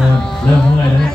เริ่มเริ่มเมื่อยแล้วเนี่ย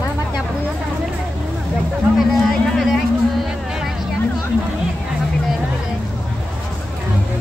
มามาจับมือกันเข้าไปเลยเข้าไปเลยให้คุณเข้าไปเลยเข้าไปเลย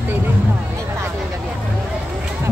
ตีด้หน่อยตาดูกันเนี่ยท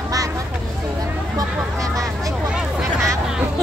างบ้านก็คงดูกันพวกพวกแม่บ้าไอ้พวกแม่ค้าคงดู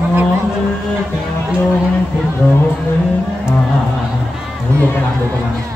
มองเลือแก้วลงพิดโรงเลืออ่าอ่าอ่าโหลงกำลังลงกำลัง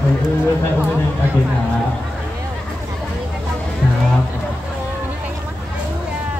เอาเรื่องจับมือเอื้อแม่อุ้มนิดนึงโอเคครับครับ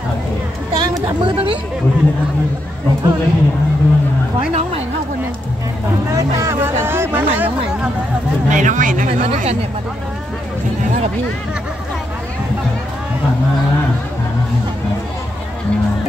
โอเคแจงมาจับมือตรงนี้ดูที่นี่นะน้องตุ้มเลยที่นะด้วยนะขอให้น้องใหม่เข้าคนหนึ่งเลยค่ะมาเลยมาน้องใหม่ยน้องใหม่ไหนน้องใหม่นะมาด้วยกันเนี่ยมาด้วยกันมากับพี่ผ่านมา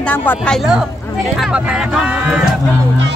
ตามปลอดภัยลูกทางปลอดภัยแล้วก็ไม่จับมานะ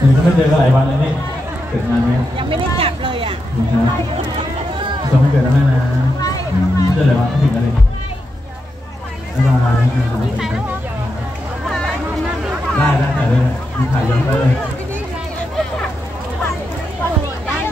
ถึงก็ไม่เจอกันหลายวันเลยนี่ เกิดงานไหมยังไม่ได้จับเลยอะนะครับสองไม่เกิดแล้วแม่นะเจออะไรวะถึงกันเลยบ๊ายบายนะครับได้ได้ถ่ายเลยมีถ่ายย้อนได้เลย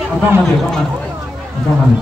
เอากล้องมาเดี๋ยวกล้องมาเอากล้องมามา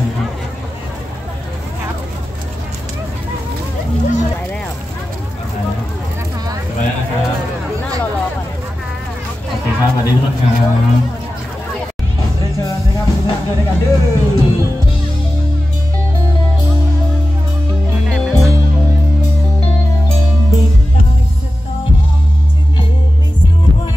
หน่อยค่ะได้ครับไปแล้วไปแล้วนะครับดูหน้ารอๆก่อนโอเคครับสวัสดีทุกคนครับ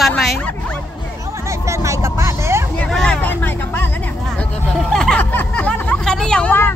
ก่อนไหมได้แฟนใหม่กลับบ้านแล้วเนี่ยก็ได้แฟนใหม่กลับบ้านแล้วเนี่ยคันนี้ยังว่าง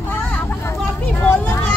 พี่พลแล้วนะ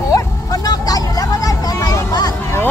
โอ้ยคนนอกใจอยู่แล้วก็ได้แฟนใหม่กลับบ้านโอ้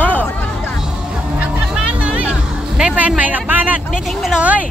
ได้แฟนใหม่กลับบ้านแล้วนี่ทิ้งไปเลย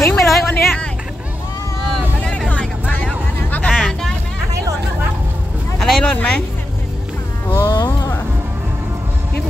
ทิ้งไปเลยวันเนี้ยก็ได้แฟนใหม่กลับบ้านแล้วอ่าได้ไหมอะไรหล่นหรอวะอะไรหล่นไหมโอ้พี่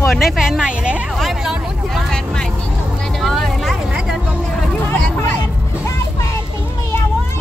ฝนได้แฟนใหม่แล้วไอ้เราลุ้นถึงแฟนใหม่ทิ้งหนูเลยเดินเห็นไหมเห็นไหมเดินตรงนี้มาหิ้วแฟนด้วยได้แฟนทิ้งเมียเว้ย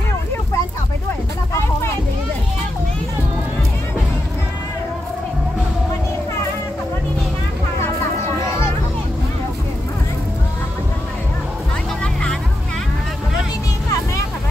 หิ้วหิ้วแฟนกลับไปด้วยแล้วก็คงแบบนี้เลย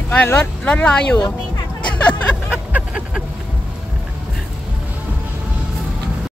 ไปรถรถรออยู่ค่ะ